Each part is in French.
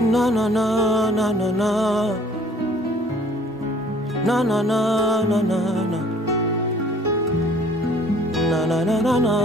Na na na na na na. Na na na na na na. Na na na na na.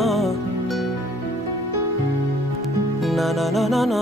Na na na na na.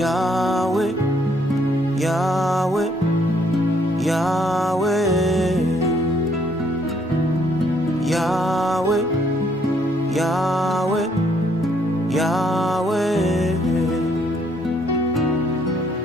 Yahweh, Yahweh, Yahweh, Yahweh, Yahweh, Yahweh,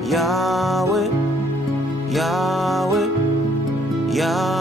Yahweh, Yahweh, Yahweh,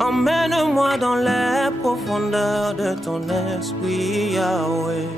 Emmène-moi dans les profondeurs de ton esprit, Yahweh.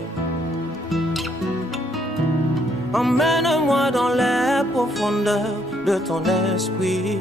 Emmène-moi dans les profondeurs de ton esprit,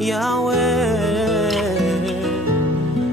Yahweh.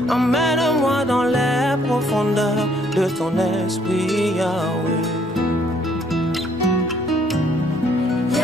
Emmène-moi dans les profondeurs de ton esprit, Yahweh.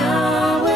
power.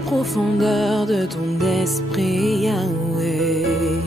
Les profondeurs de ton esprit, Yahweh.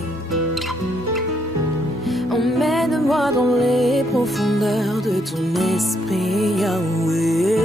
Emmène-moi dans les profondeurs de ton esprit, Yahweh.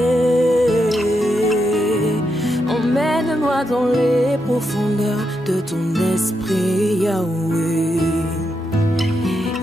Emmène-moi dans les profondeurs de ton esprit, Yahweh.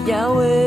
Yahweh.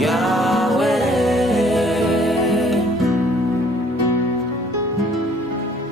Yahweh.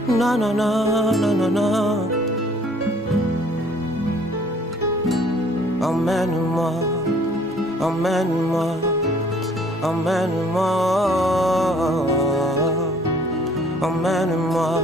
No, no, no, no, no, no. Emmène-moi, emmène-moi, emmène-moi. Emmène-moi,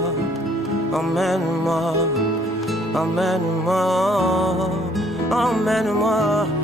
emmène-moi, emmène-moi, emmène-moi.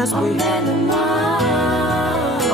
d'esprit.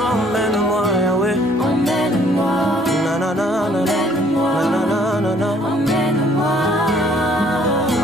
Emmène-moi, Yahweh. Emmène-moi. Nanana, nanana, nanana. Emmène-moi.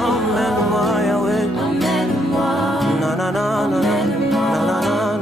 Emmène-moi, Yahweh. Emmène-moi. Nanana, nanana,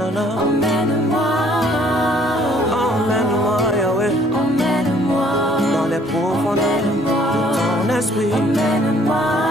nanana. Emmène-moi. Emmène-moi, Yahweh. Emmène-moi. Dans les profondeurs de ton esprit. Emmène-moi.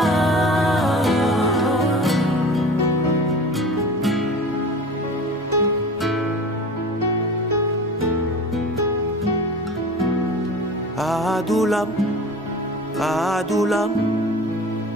Adoulam, Adoulam,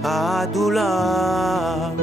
Adoulam.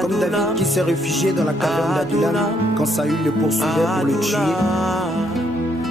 Comme David qui s'est réfugié dans la caverne d'Adulam quand Saül le poursuivait pour le tuer.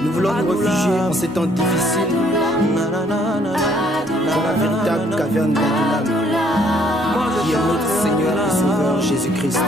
Nous voulons nous réfugier en ces temps difficiles dans la véritable caverne d'Adulam, qui est notre Seigneur et Sauveur Jésus-Christ.